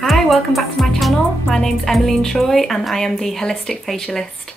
Hi, welcome back to my channel. My name's Emmaline Tsui and I am the Holistic Facialist.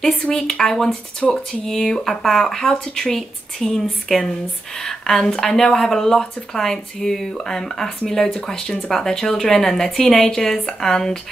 This week I wanted to talk to you about how to treat teen skins and I know I have a lot of clients who um, ask me loads of questions about their children and their teenagers and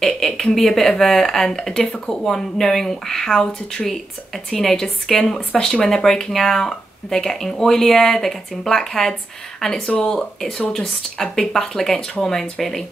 it, it can be a bit of a, a difficult one knowing how to treat a teenager's skin especially when they're breaking out they're getting oilier, they're getting blackheads, and it's all it's all just a big battle against hormones really.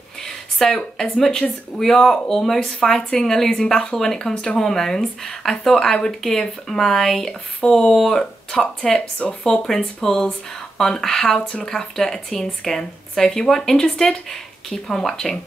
So as much as we are almost fighting a losing battle when it comes to hormones, I thought I would give my four top tips or four principles on how to look after a teen skin. So if you want interested, keep on watching.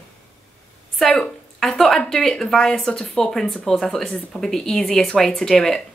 So I thought I'd do it via sort of four principles. I thought this is probably the easiest way to do it.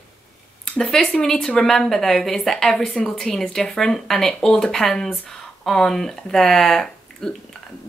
The first thing we need to remember though is that every single teen is different and it all depends on their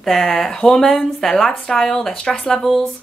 their hormones, their lifestyle, their stress levels,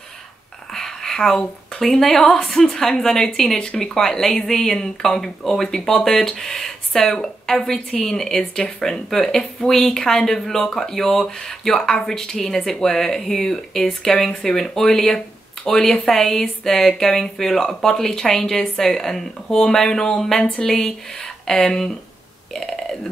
how clean they are. Sometimes I know teenagers can be quite lazy and can't be, always be bothered. So every teen is different. But if we kind of look at your, your average teen, as it were, who is going through an oilier oilier phase. They're going through a lot of bodily changes, so and hormonal, mentally, um,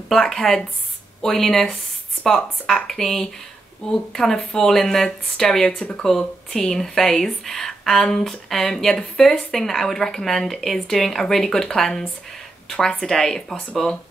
blackheads, oiliness, spots, acne will kind of fall in the stereotypical teen phase. And um, yeah, the first thing that I would recommend is doing a really good cleanse twice a day if possible.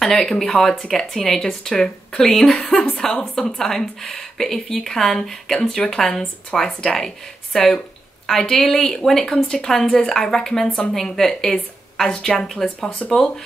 I know it can be hard to get teenagers to clean themselves sometimes, but if you can, get them to do a cleanse twice a day. So ideally, when it comes to cleansers, I recommend something that is as gentle as possible,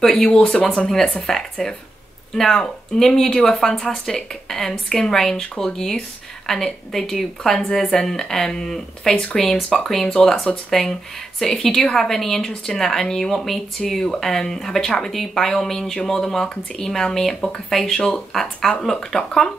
but you also want something that's effective. Now, Nimue do a fantastic um, skin range called Youth, and it, they do cleansers and um, face creams, spot creams, all that sort of thing. So if you do have any interest in that and you want me to um, have a chat with you, by all means, you're more than welcome to email me at bookafacial at outlook.com.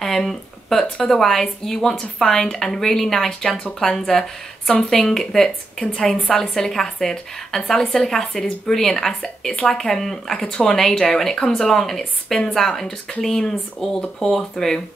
Um, but otherwise you want to find a really nice gentle cleanser something that contains salicylic acid and salicylic acid is brilliant it's like um like a tornado and it comes along and it spins out and just cleans all the pore through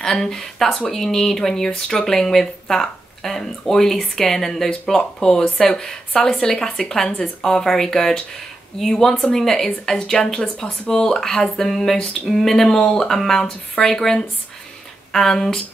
and that's what you need when you're struggling with that um, oily skin and those block pores. So salicylic acid cleansers are very good. You want something that is as gentle as possible, has the most minimal amount of fragrance, and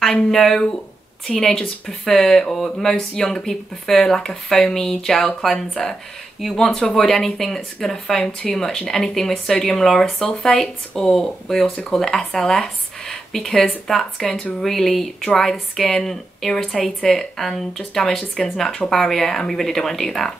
I know teenagers prefer or most younger people prefer like a foamy gel cleanser. You want to avoid anything that's going to foam too much and anything with sodium lauryl sulfate or we also call it SLS because that's going to really dry the skin, irritate it and just damage the skin's natural barrier and we really don't want to do that.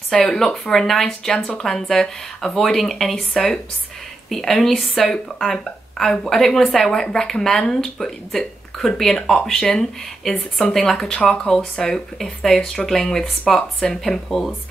So look for a nice gentle cleanser, avoiding any soaps. The only soap I I, I don't want to say I recommend, but that could be an option is something like a charcoal soap if they're struggling with spots and pimples.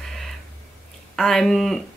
I'm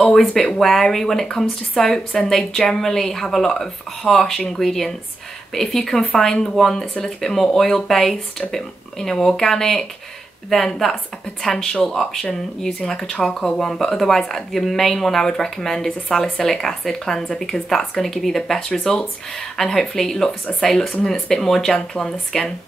always a bit wary when it comes to soaps and they generally have a lot of harsh ingredients but if you can find one that's a little bit more oil based, a bit you know organic, then that's a potential option using like a charcoal one but otherwise uh, the main one I would recommend is a salicylic acid cleanser because that's going to give you the best results and hopefully look I say look something that's a bit more gentle on the skin.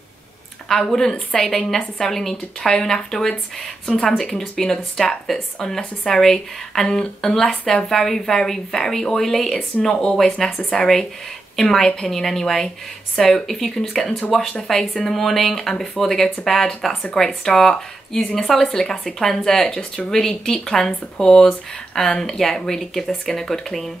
I wouldn't say they necessarily need to tone afterwards. Sometimes it can just be another step that's unnecessary and unless they're very, very, very oily, it's not always necessary in my opinion anyway. So if you can just get them to wash their face in the morning and before they go to bed, that's a great start. Using a salicylic acid cleanser just to really deep cleanse the pores and yeah, really give the skin a good clean.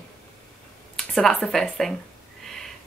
So that's the first thing.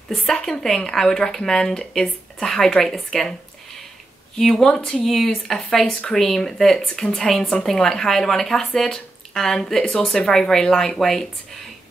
The second thing I would recommend is to hydrate the skin. You want to use a face cream that contains something like hyaluronic acid and it's also very, very lightweight.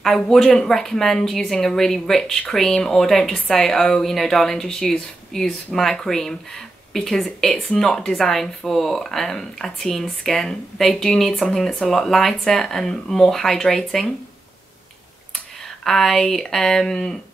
I wouldn't recommend using a really rich cream or don't just say, oh, you know, darling, just use, use my cream because it's not designed for um, a teen skin. They do need something that's a lot lighter and more hydrating. I, um,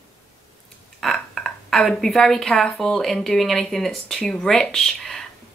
I would be very careful in doing anything that's too rich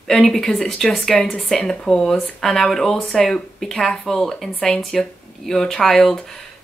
only because it's just going to sit in the pores and I would also be careful in saying to your, your child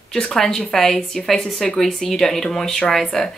just cleanse your face. Your face is so greasy, you don't need a moisturizer.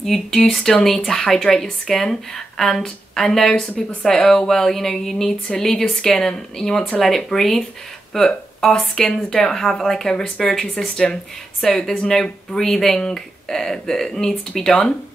You do still need to hydrate your skin. And I know some people say, oh, well, you know, you need to leave your skin and you want to let it breathe. But our skins don't have like a respiratory system. So there's no breathing uh, that needs to be done.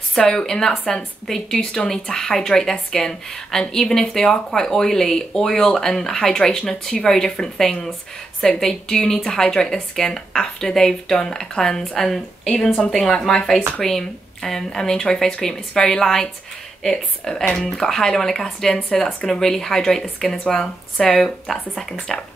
So in that sense, they do still need to hydrate their skin. And even if they are quite oily, oil and hydration are two very different things. So they do need to hydrate their skin after they've done a cleanse. And even something like my face cream, um, Emily Tsui face cream, it's very light. It's um, got hyaluronic acid in, so that's gonna really hydrate the skin as well. So that's the second step.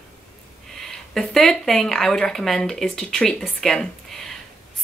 The third thing I would recommend is to treat the skin.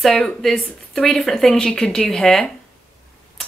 So there's three different things you could do here.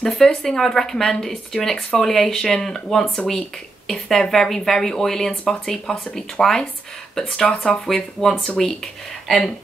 The first thing I would recommend is to do an exfoliation once a week if they're very, very oily and spotty, possibly twice, but start off with once a week. And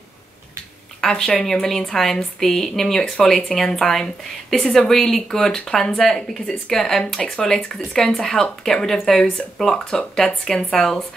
I've shown you a million times the Nimue exfoliating enzyme. This is a really good cleanser because it's going um, exfoliator because it's going to help get rid of those blocked up dead skin cells.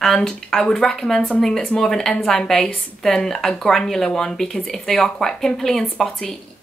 And I would recommend something that's more of an enzyme base than a granular one because if they are quite pimply and spotty,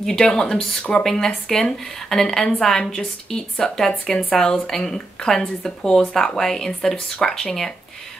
you don't want them scrubbing their skin and an enzyme just eats up dead skin cells and cleanses the pores that way instead of scratching it.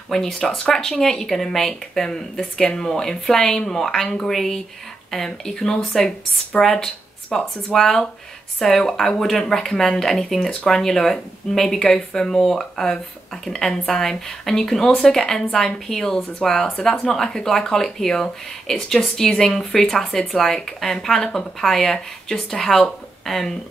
When you start scratching it, you're going to make them the skin more inflamed, more angry. Um, you can also spread spots as well. So I wouldn't recommend anything that's granular. Maybe go for more of like an enzyme. And you can also get enzyme peels as well. So that's not like a glycolic peel. It's just using fruit acids like um, pineapple and papaya just to help um,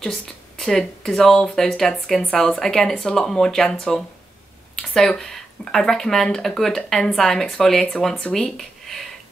just to dissolve those dead skin cells. Again, it's a lot more gentle. So I'd recommend a good enzyme exfoliator once a week.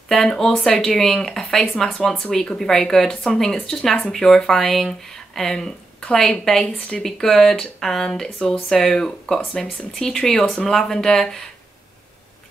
Then also doing a face mask once a week would be very good. Something that's just nice and purifying. Um, clay base to be good and it's also got maybe some tea tree or some lavender.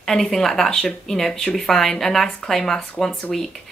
Anything like that should, you know, should be fine. A nice clay mask once a week.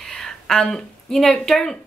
And, you know, don't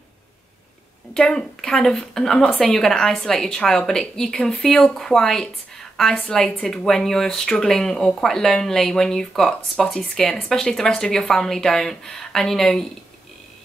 don't kind of, I'm not saying you're going to isolate your child, but it, you can feel quite isolated when you're struggling or quite lonely when you've got spotty skin, especially if the rest of your family don't. And you know,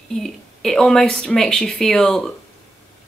you, it almost makes you feel,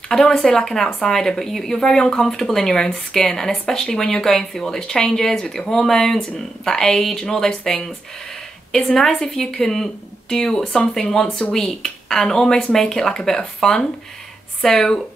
I don't want to say like an outsider, but you, you're very uncomfortable in your own skin. And especially when you're going through all those changes with your hormones and that age and all those things, it's nice if you can do something once a week and almost make it like a bit of fun. So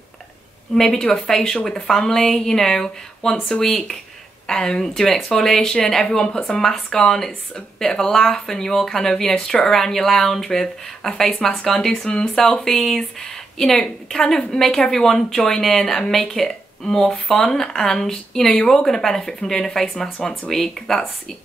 maybe do a facial with the family, you know, once a week, um, do an exfoliation, everyone puts a mask on, it's a bit of a laugh and you all kind of, you know, strut around your lounge with a face mask on, do some selfies, you know, kind of make everyone join in and make it more fun and, you know, you're all going to benefit from doing a face mask once a week. That's, you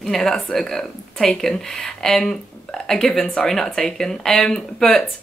know, that's a, a taken, um, a given, sorry, not a taken. Um, but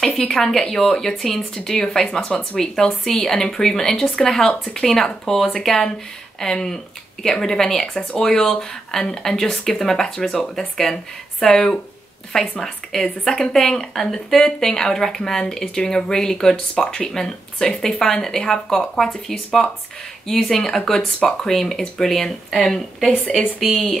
if you can get your, your teens to do a face mask once a week, they'll see an improvement and just going to help to clean out the pores again, um, get rid of any excess oil and, and just give them a better result with their skin. So face mask is the second thing. And the third thing I would recommend is doing a really good spot treatment. So if they find that they have got quite a few spots using a good spot cream is brilliant. Um, this is the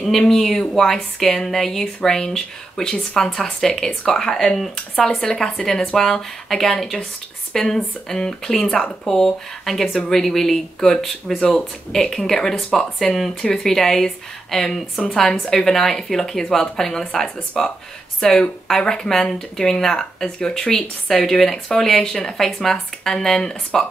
Nimue Y Skin their youth range which is fantastic. It's got um, salicylic acid in as well. Again it just spins and cleans out the pore and gives a really really good result. It can get rid of spots in two or three days um, sometimes overnight if you're lucky as well depending on the size of the spot so I recommend doing that as your treat. So do an exfoliation, a face mask, and then a spot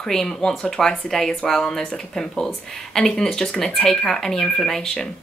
cream once or twice a day as well on those little pimples. Anything that's just gonna take out any inflammation.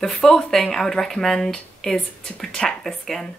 The fourth thing I would recommend is to protect the skin.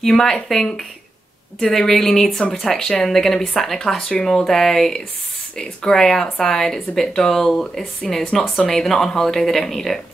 You might think, do they really need some protection? They're gonna be sat in a classroom all day, it's, it's grey outside, it's a bit dull, it's, you know, it's not sunny, they're not on holiday, they don't need it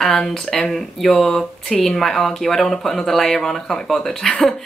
and um, your teen might argue, I don't want to put another layer on, I can't be bothered.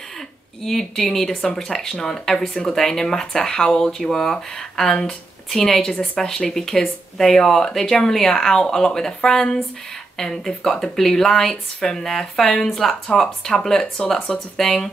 you do need a sun protection on every single day, no matter how old you are. And teenagers especially because they are, they generally are out a lot with their friends and they've got the blue lights from their phones, laptops, tablets, all that sort of thing.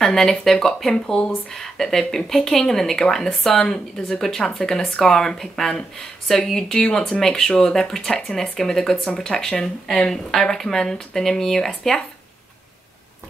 And then if they've got pimples that they've been picking and then they go out in the sun there's a good chance they're going to scar and pigment. So you do want to make sure they're protecting their skin with a good sun protection. Um, I recommend the Nimue SPF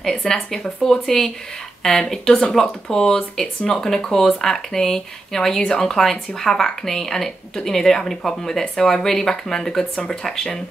it's an SPF of 40 um, it doesn't block the pores, it's not going to cause acne. You know, I use it on clients who have acne and it, you know, they don't have any problem with it. So I really recommend a good sun protection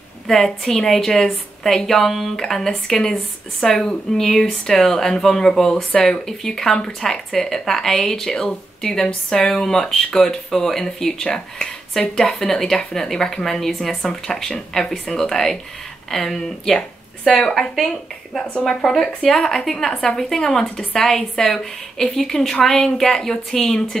they're teenagers, they're young and their skin is so new still and vulnerable so if you can protect it at that age it'll do them so much good for in the future. So definitely, definitely recommend using a sun protection every single day. Um, yeah, so I think that's all my products, yeah, I think that's everything I wanted to say. So if you can try and get your teen to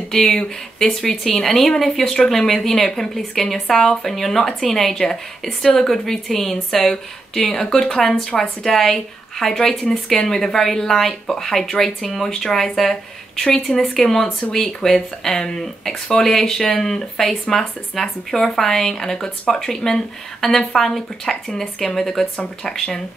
do this routine, and even if you're struggling with, you know, pimply skin yourself and you're not a teenager, it's still a good routine. So doing a good cleanse twice a day, hydrating the skin with a very light but hydrating moisturiser, treating the skin once a week with um, exfoliation, face mask that's nice and purifying and a good spot treatment, and then finally protecting the skin with a good sun protection.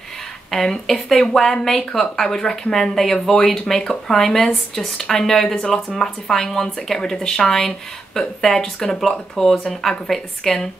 Um, if they wear makeup, I would recommend they avoid makeup primers. Just, I know there's a lot of mattifying ones that get rid of the shine, but they're just going to block the pores and aggravate the skin.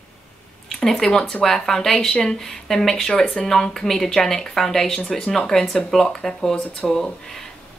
And if they want to wear foundation, then make sure it's a non-comedogenic foundation so it's not going to block their pores at all.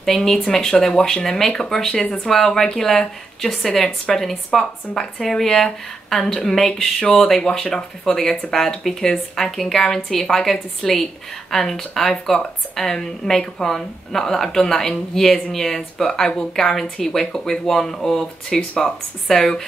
They need to make sure they're washing their makeup brushes as well regular, just so they don't spread any spots and bacteria, and make sure they wash it off before they go to bed because I can guarantee if I go to sleep and I've got um, makeup on, not that I've done that in years and years, but I will guarantee wake up with one or two spots. So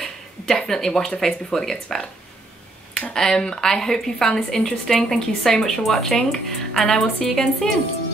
definitely wash the face before they go to bed. Um, I hope you found this interesting. Thank you so much for watching and I will see you again soon.